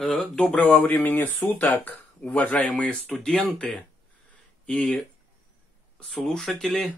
Э, доброго времени суток, уважаемые студенты и слушатели.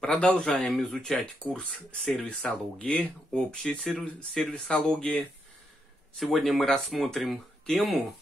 Продолжаем изучать курс сервисологии, общей сервисологии. Сегодня мы рассмотрим тему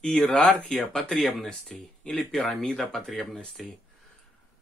иерархия потребностей или пирамида потребностей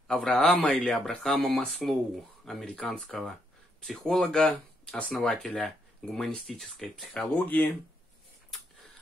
Авраама или Абрахама Маслоу, американского психолога, основателя гуманистической психологии –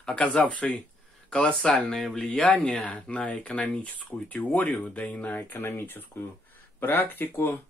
оказавший колоссальное влияние на экономическую теорию, да и на экономическую практику.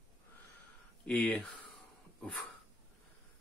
И в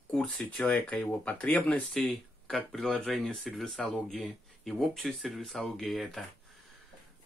курсе человека его потребностей, как приложение сервисологии, и в общей сервисологии это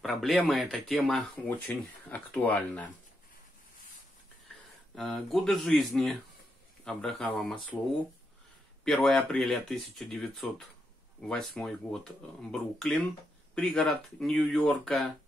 проблема, эта тема очень актуальна. Э, годы жизни Абрахама Маслоу. 1 апреля 1900 восьмой год Бруклин, пригород Нью-Йорка.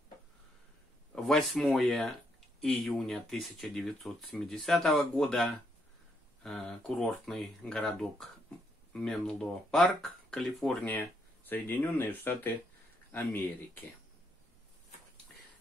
8 июня 1970 года э, курортный городок Менло Парк, Калифорния, Соединенные Штаты Америки.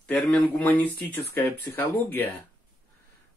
Термин гуманистическая психология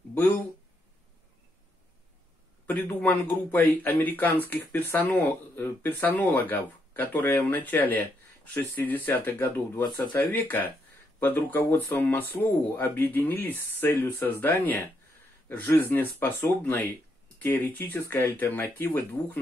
был придуман группой американских э, персонологов которые в начале 60-х годов 20 века под руководством Маслоу объединились с целью создания жизнеспособной теоретической альтернативы двух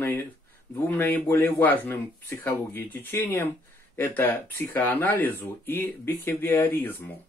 двум наиболее важным психологии течениям – это психоанализу и бихевиоризму.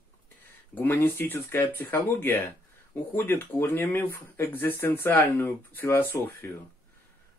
Гуманистическая психология уходит корнями в экзистенциальную философию,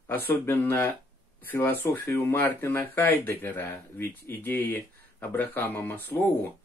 особенно философию Мартина Хайдегера, ведь идеи Абрахама Маслоу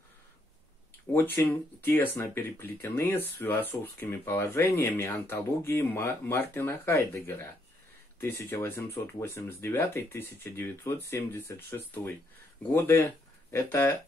очень тесно переплетены с философскими положениями антологии Мартина Хайдегера 1889-1976 годы. Это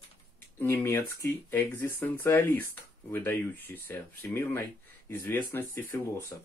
немецкий экзистенциалист, выдающийся всемирной известности философ.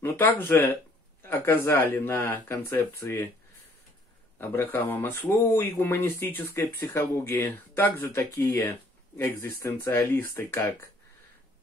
Но также оказали на концепции Абрахама Маслоу и гуманистической психологии. Также такие экзистенциалисты, как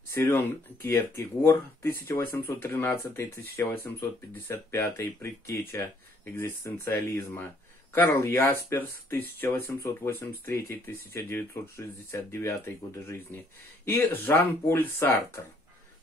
Сирен Кierкегор 1813-1855, предтеча экзистенциализма, Карл Ясперс 1883-1969 годы жизни и Жан-Поль Сартр,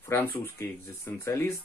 французский экзистенциалист,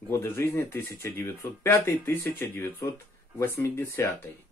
годы жизни 1905-1980.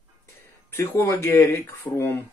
Психологи Эрик Фром,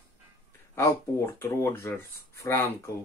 Алпорт, Роджерс, Франкл,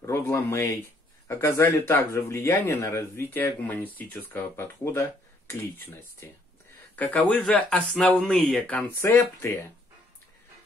Родла Мэй оказали также влияние на развитие гуманистического подхода к личности. Каковы же основные концепты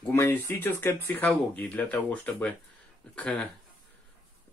гуманистической психологии для того, чтобы к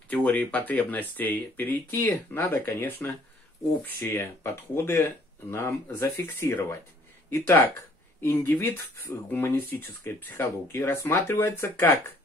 теории потребностей перейти, надо, конечно, общие подходы нам зафиксировать. Итак, индивид в гуманистической психологии рассматривается как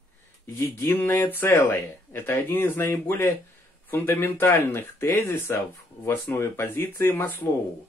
единое целое. Это один из наиболее фундаментальных тезисов в основе позиции Маслоу.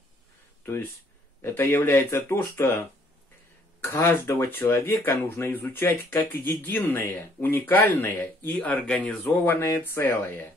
То есть это является то, что каждого человека нужно изучать как единое, уникальное и организованное целое.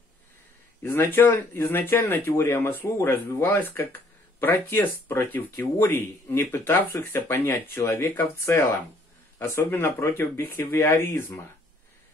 Изначально, изначально теория Маслоу развивалась как Протест против теорий, не пытавшихся понять человека в целом, особенно против бихевиоризма.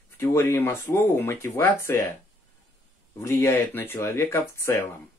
В теории Маслоу мотивация влияет на человека в целом.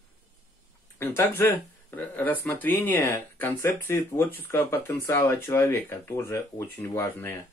И также рассмотрение концепции творческого потенциала человека, тоже очень важная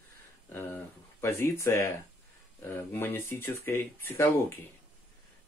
э, позиция э, гуманистической психологии.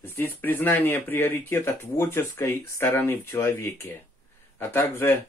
Здесь признание приоритета творческой стороны в человеке, а также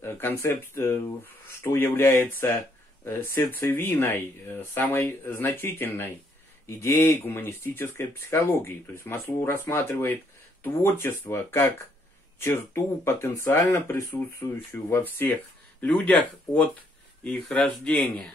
э, концепт, э, что является э, сердцевиной, самой значительной идеей гуманистической психологии. То есть Маслоу рассматривает творчество как черту, потенциально присутствующую во всех людях от их рождения.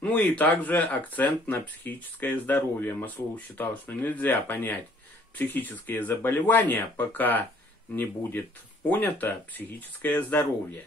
Ну и также акцент на психическое здоровье. Маслоу считал, что нельзя понять психические заболевания, пока не будет понято психическое здоровье.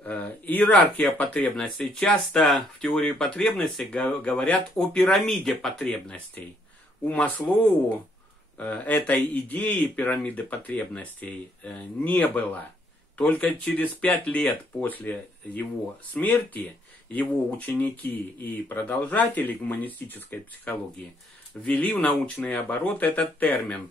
Э, иерархия потребностей. Часто в теории потребностей говорят о пирамиде потребностей. У Маслоу э, этой идеи пирамиды потребностей э, не было. Только через пять лет после его смерти его ученики и продолжатели гуманистической психологии ввели в научный оборот этот термин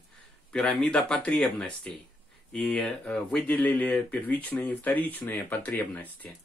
пирамида потребностей и э, выделили первичные и вторичные потребности.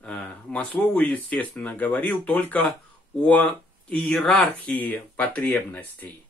Э, Маслову, естественно, говорил только о иерархии потребностей.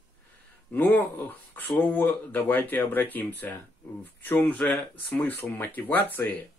Но, к слову, давайте обратимся. В чем же смысл мотивации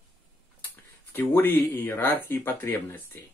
в теории иерархии потребностей?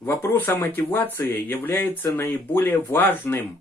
Вопрос о мотивации является наиболее важным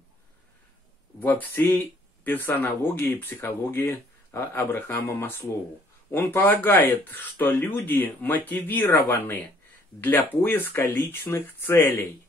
во всей персонологии и психологии а, Абрахама Маслову. Он полагает, что люди мотивированы для поиска личных целей.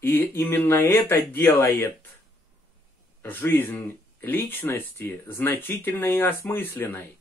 И именно это делает жизнь личности значительной и осмысленной.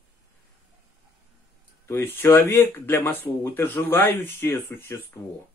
То есть человек для Маслоу это желающее существо,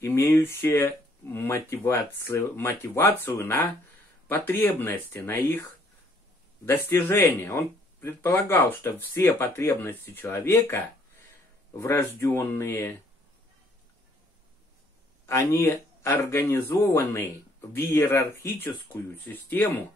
имеющее мотивацию, мотивацию на потребности, на их достижения. Он предполагал, что все потребности человека, врожденные, они организованы в иерархическую систему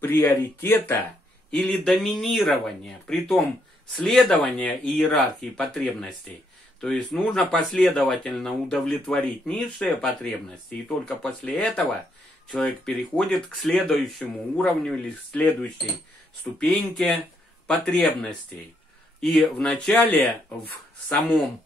приоритета или доминирования, при том следования иерархии потребностей. То есть нужно последовательно удовлетворить низшие потребности, и только после этого человек переходит к следующему уровню или к следующей ступеньке потребностей. И вначале в самом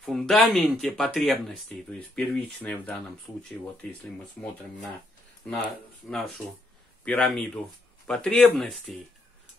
фундаменте потребностей, то есть первичные в данном случае, вот если мы смотрим на, на нашу пирамиду потребностей,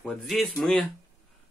вот здесь мы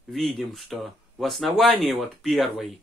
видим, что в основании вот первый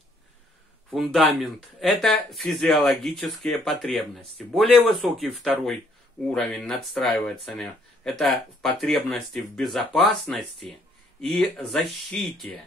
фундамент это физиологические потребности. Более высокий второй уровень надстраивается на это потребности в безопасности и защите.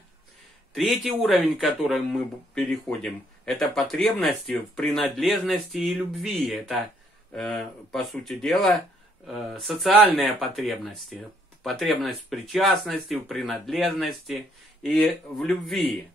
Третий уровень, к которому мы переходим, это потребности в принадлежности и любви. Это, э, по сути дела, э, социальные потребности. Потребность в причастности, в принадлежности и в любви.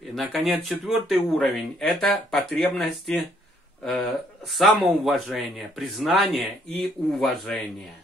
И, наконец, четвертый уровень – это потребности э, самоуважения, признания и уважения.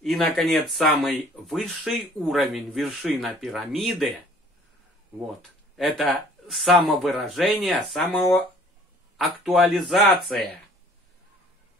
И, наконец, самый высший уровень, вершина пирамиды, вот, это самовыражение, самоактуализация.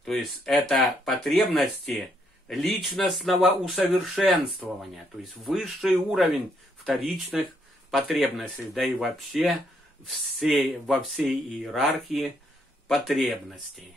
То есть это потребности личностного усовершенствования, то есть высший уровень вторичных потребностей, да и вообще все, во всей иерархии потребностей.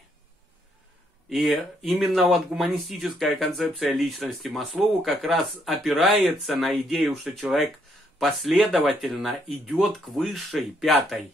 И именно вот гуманистическая концепция личности Маслову как раз опирается на идею, что человек последовательно идет к высшей, пятой,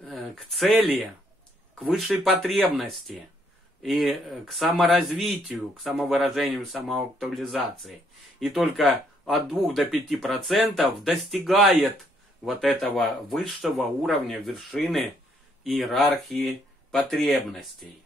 э, к цели, к высшей потребности и э, к саморазвитию, к самовыражению, самоактуализации. И только от 2 до 5 процентов достигает вот этого высшего уровня вершины иерархии потребностей.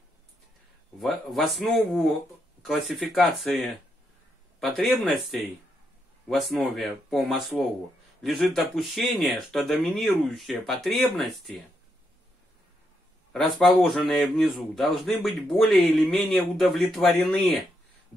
В, в основу классификации потребностей, в основе по Маслову, лежит допущение, что доминирующие потребности, расположенные внизу, должны быть более или менее удовлетворены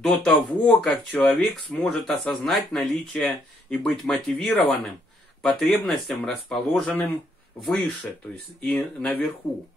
до того, как человек сможет осознать наличие и быть мотивированным к потребностям, расположенным выше, то есть и наверху.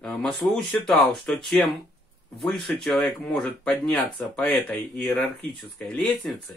Э, Маслоу считал, что чем выше человек может подняться по этой иерархической лестнице,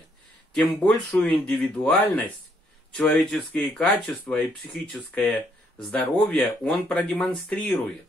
тем большую индивидуальность, человеческие качества и психическое здоровье он продемонстрирует.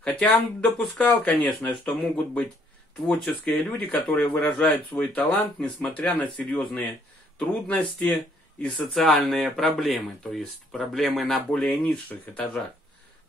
Хотя он допускал, конечно, что могут быть творческие люди, которые выражают свой талант, несмотря на серьезные трудности и социальные проблемы, то есть проблемы на более низших этажах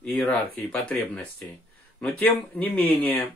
иерархии потребностей. Но тем не менее,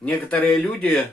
некоторые люди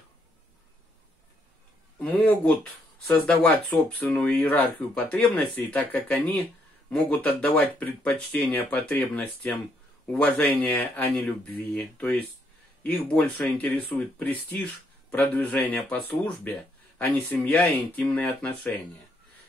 могут создавать собственную иерархию потребностей, так как они могут отдавать предпочтение потребностям уважения, а не любви. То есть их больше интересует престиж, продвижение по службе, а не семья и интимные отношения.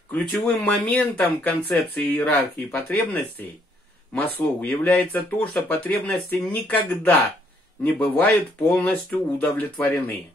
Ключевым моментом концепции иерархии потребностей Маслоу является то, что потребности никогда не бывают полностью удовлетворены.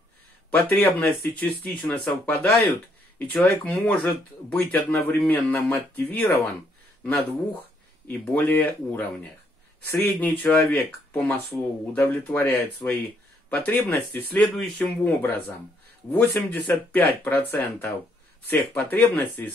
Потребности частично совпадают, и человек может быть одновременно мотивирован на двух и более уровнях. Средний человек по Маслоу удовлетворяет свои потребности следующим образом. 85% всех потребностей,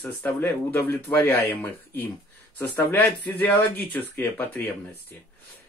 удовлетворяемых им, составляют физиологические потребности.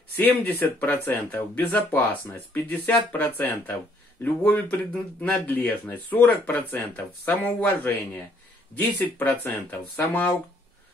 70% безопасность, 50% любовь и принадлежность, 40% самоуважение, 10% само,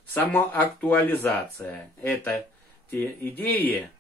самоактуализация. Это те идеи,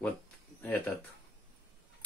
вот этот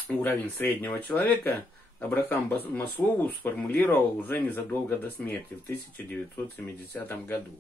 уровень среднего человека, Абрахам Маслоу сформулировал уже незадолго до смерти, в 1970 году.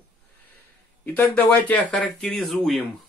Итак, давайте охарактеризуем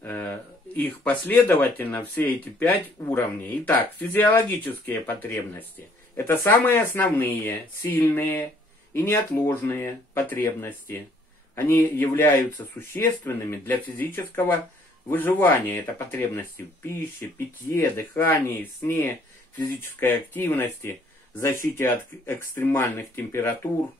э, их последовательно, все эти пять уровней. Итак, физиологические потребности. Это самые основные, сильные и неотложные потребности – они являются существенными для физического выживания. Это потребности в пище, питье, дыхании, сне, физической активности, защите от экстремальных температур,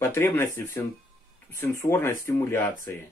потребности в сенсорной стимуляции.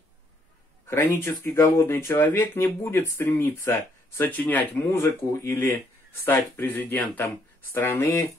Хронически голодный человек не будет стремиться сочинять музыку или стать президентом страны,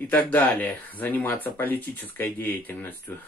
и так далее, заниматься политической деятельностью.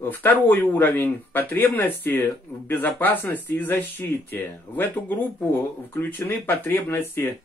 Второй уровень потребности в безопасности и защите. В эту группу включены потребности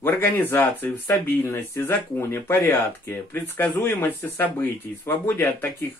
в организации, в стабильности, законе, порядке, предсказуемости событий, свободе от таких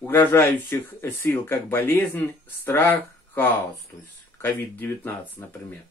угрожающих сил, как болезнь, страх, хаос, то есть COVID-19, например.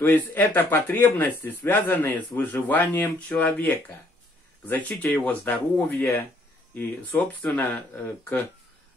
То есть это потребности, связанные с выживанием человека, к защите его здоровья и, собственно, э, к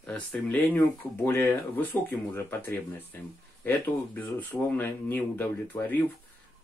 э, стремлению к более высоким уже потребностям. Эту, безусловно, не удовлетворив,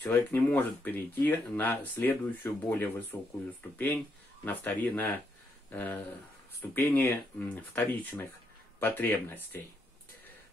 человек не может перейти на следующую, более высокую ступень, на, втори, на э, ступени вторичных потребностей.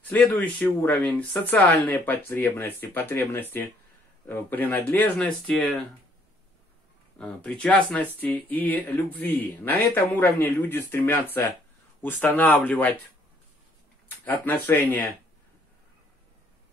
Следующий уровень – социальные потребности, потребности э, принадлежности, э, причастности и любви. На этом уровне люди стремятся устанавливать отношения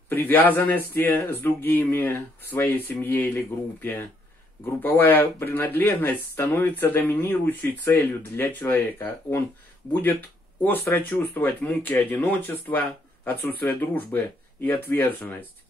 привязанности с другими в своей семье или группе. Групповая принадлежность становится доминирующей целью для человека. Он будет остро чувствовать муки одиночества, отсутствие дружбы и отверженность.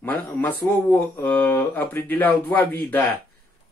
Маслову э, определял два вида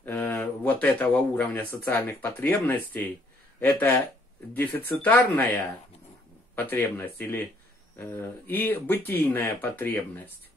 э, вот этого уровня социальных потребностей. Это дефицитарная потребность или, э, и бытийная потребность.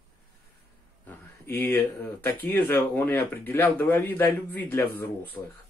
И э, такие же он и определял два вида любви для взрослых.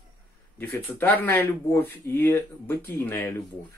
Дефицитарная любовь и бытийная любовь.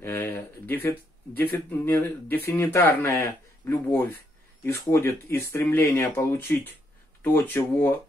Э, дефи, дефинитарная любовь исходит из стремления получить то, чего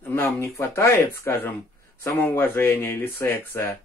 нам не хватает, скажем, самоуважения или секса,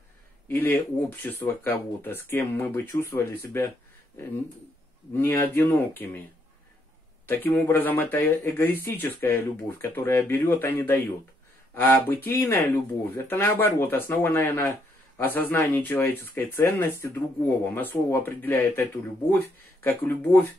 или общества кого-то, с кем мы бы чувствовали себя э, не одинокими. Таким образом, это эгоистическая любовь, которая берет, а не дает. А бытийная любовь, это наоборот, основанная на осознании человеческой ценности другого. Маслоу определяет эту любовь как любовь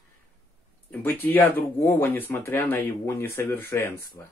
бытия другого, несмотря на его несовершенство.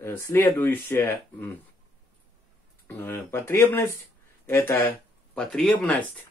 Э, следующая э, потребность – это потребность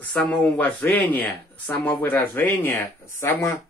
самоуважения, самовыражения, само,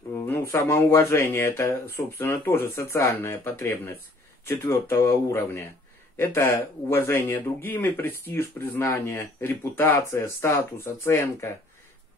ну, самоуважение – это, собственно, тоже социальная потребность четвертого уровня. Это уважение другими, престиж, признание, репутация, статус, оценка,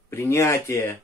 принятие.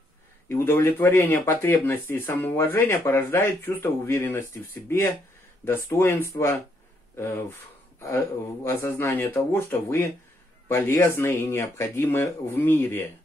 И удовлетворение потребностей самоуважения порождает чувство уверенности в себе, достоинства, э, а, осознание того, что вы полезны и необходимы в мире.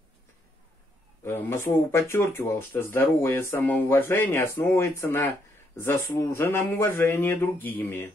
Э, Маслоу подчеркивал, что здоровое самоуважение основывается на заслуженном уважении другими.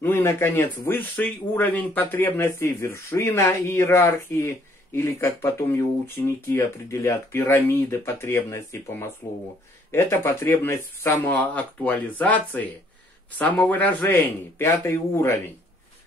Ну и, наконец, высший уровень потребностей, вершина иерархии – или, как потом его ученики определят, пирамиды потребностей по Маслову, это потребность в самоактуализации, в самовыражении, пятый уровень,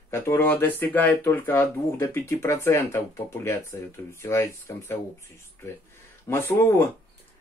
которого достигает только от 2 до 5 процентов популяции то есть в человеческом сообществе. Маслову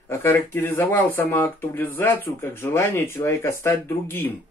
охарактеризовал самоактуализацию как желание человека стать другим,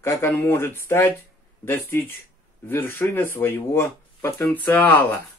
как он может стать, достичь вершины своего потенциала –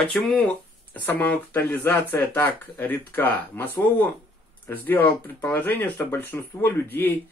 Почему самоактуализация так редка? Маслову сделал предположение, что большинство людей,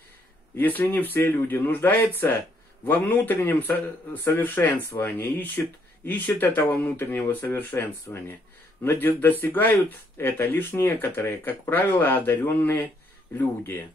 если не все люди, нуждается во внутреннем совершенствовании, ищет, ищет этого внутреннего совершенствования. Но достигают это лишь некоторые, как правило, одаренные люди.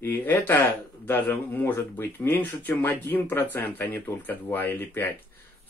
И это даже может быть меньше, чем 1%, а не только 2 или 5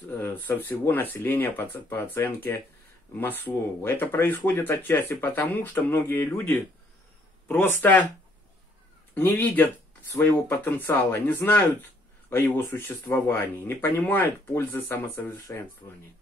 Э, со всего населения по, оценке Маслоу. Это происходит отчасти потому, что многие люди просто не видят своего потенциала, не знают о его существовании, не понимают пользы самосовершенствования.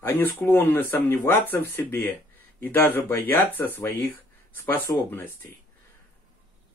Они склонны сомневаться в себе и даже бояться своих способностей.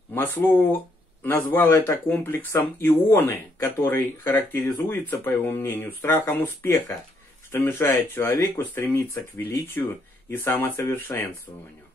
Маслоу назвал это комплексом ионы, который характеризуется, по его мнению, страхом успеха, что мешает человеку стремиться к величию и самосовершенствованию.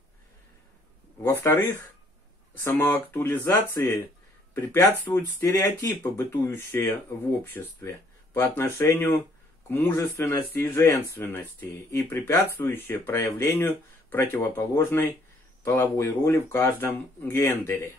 Во-вторых, самоактуализации препятствуют стереотипы, бытующие в обществе по отношению к мужественности и женственности и препятствующие проявлению противоположной половой роли в каждом гендере.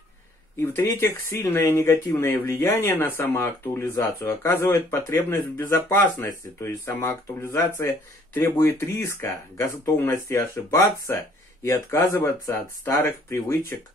И в-третьих, сильное негативное влияние на самоактуализацию оказывает потребность в безопасности, то есть самоактуализация требует риска, готовности ошибаться и отказываться от старых привычек,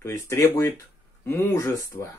то есть требует мужества.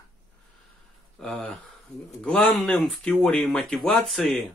А, главным в теории мотивации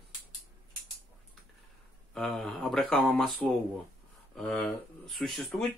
Абрахама Маслову а, существует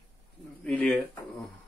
или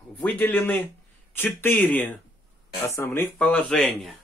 выделены четыре основных положения.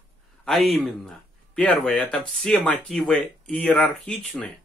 А именно, первое, это все мотивы иерархичны.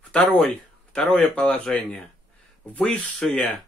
Второй, второе положение, высшие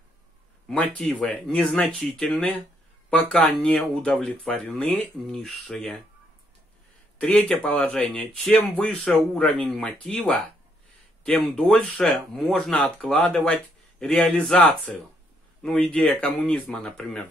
мотивы незначительны, пока не удовлетворены низшие. Третье положение, чем выше уровень мотива, тем дольше можно откладывать реализацию – ну, идея коммунизма, например,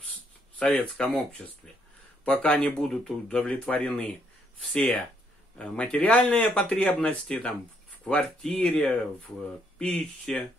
в советском обществе, пока не будут удовлетворены все э, материальные потребности, там, в квартире, в пище,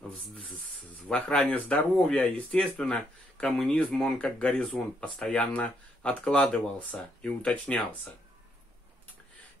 в, в охране здоровья, естественно, коммунизм, он как горизонт постоянно откладывался и уточнялся.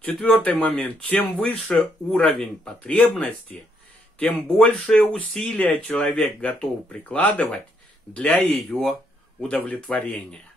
Четвертый момент. Чем выше уровень потребности, тем большее усилия человек готов прикладывать для ее удовлетворения.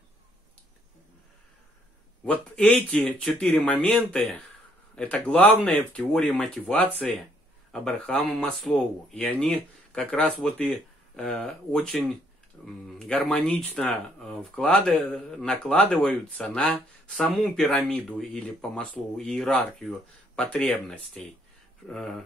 Вот эти четыре момента – это главное в теории мотивации Абрахама Маслову. И они как раз вот и э, очень гармонично э, вклады, накладываются на саму пирамиду или по Маслову иерархию потребностей э,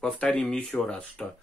повторим еще раз, что,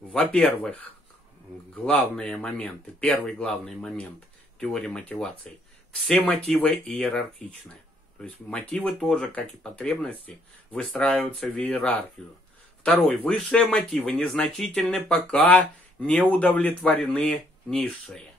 во-первых, главные моменты, первый главный момент теории мотивации, все мотивы иерархичны. То есть мотивы тоже, как и потребности, выстраиваются в иерархию. Второй. Высшие мотивы незначительны, пока не удовлетворены низшие.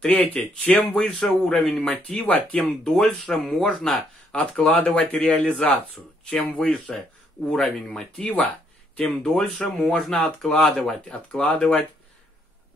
Третье. Чем выше уровень мотива, тем дольше можно откладывать реализацию. Чем выше уровень мотива, тем дольше можно откладывать, откладывать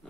э,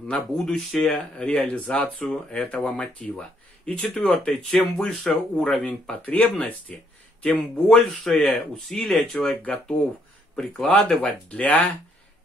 на будущее реализацию этого мотива. И четвертое, чем выше уровень потребности, тем большее усилия человек готов прикладывать для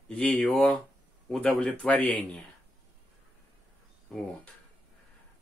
ее удовлетворения. Вот.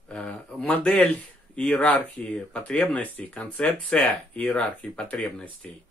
Э, модель иерархии потребностей, концепция иерархии потребностей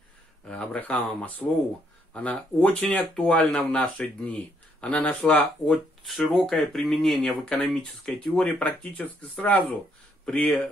э, Абрахама Маслоу, она очень актуальна в наши дни. Она нашла широкое применение в экономической теории практически сразу, при,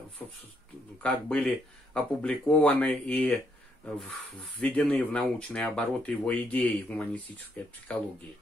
как были опубликованы и введены в научный оборот его идеи гуманистической психологии.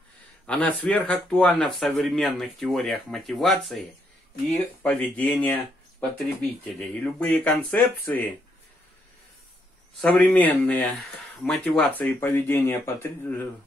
Она сверхактуальна в современных теориях мотивации и поведения потребителей. И любые концепции современные мотивации и поведения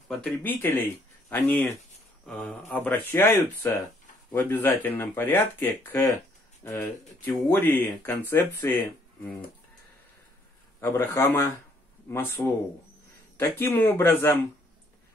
потребителей, они э, обращаются в обязательном порядке к э, теории, концепции Абрахама Маслоу. Таким образом,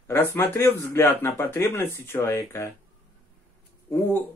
рассмотрев взгляд на потребности человека, у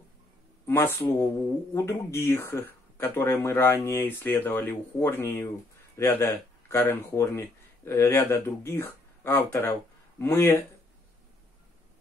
Маслову, у других, которые мы ранее исследовали, у Хорни, у ряда Карен Хорни, э, ряда других авторов, мы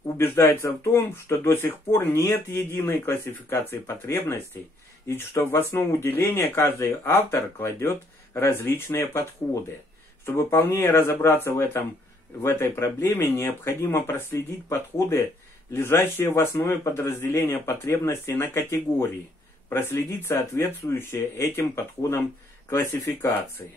убеждается в том, что до сих пор нет единой классификации потребностей, и что в основу деления каждый автор кладет различные подходы. Чтобы полнее разобраться в, этом, в этой проблеме, необходимо проследить подходы лежащие в основе подразделения потребностей на категории, проследить соответствующие этим подходам классификации.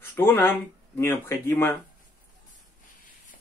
Что нам необходимо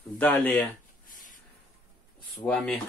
далее с вами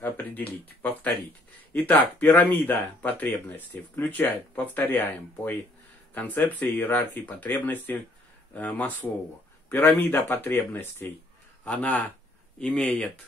определить, повторить. Итак, пирамида потребностей включает, повторяем, по концепции иерархии потребностей э, Маслову. Пирамида потребностей, она имеет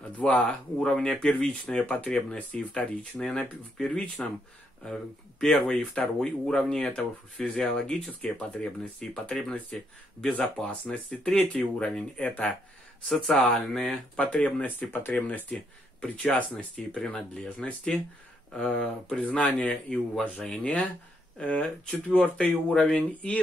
два уровня, первичные потребности и вторичные. В первичном э, первый и второй уровни это физиологические потребности и потребности безопасности. Третий уровень это социальные потребности, потребности причастности и принадлежности, э, признание и уважение, э, четвертый уровень. И,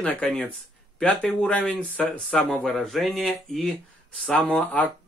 наконец, пятый уровень самовыражение и самоактуализация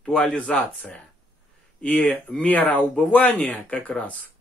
актуализация. И мера убывания как раз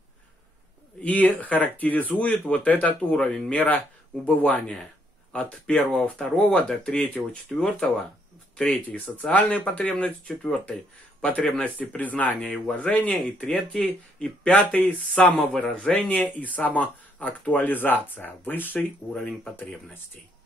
и характеризует вот этот уровень, мера убывания. От первого, второго до третьего, четвертого, третий социальные потребности, четвертый потребности признания и уважения, и третий, и пятый самовыражение и самоактуализация, высший уровень потребностей.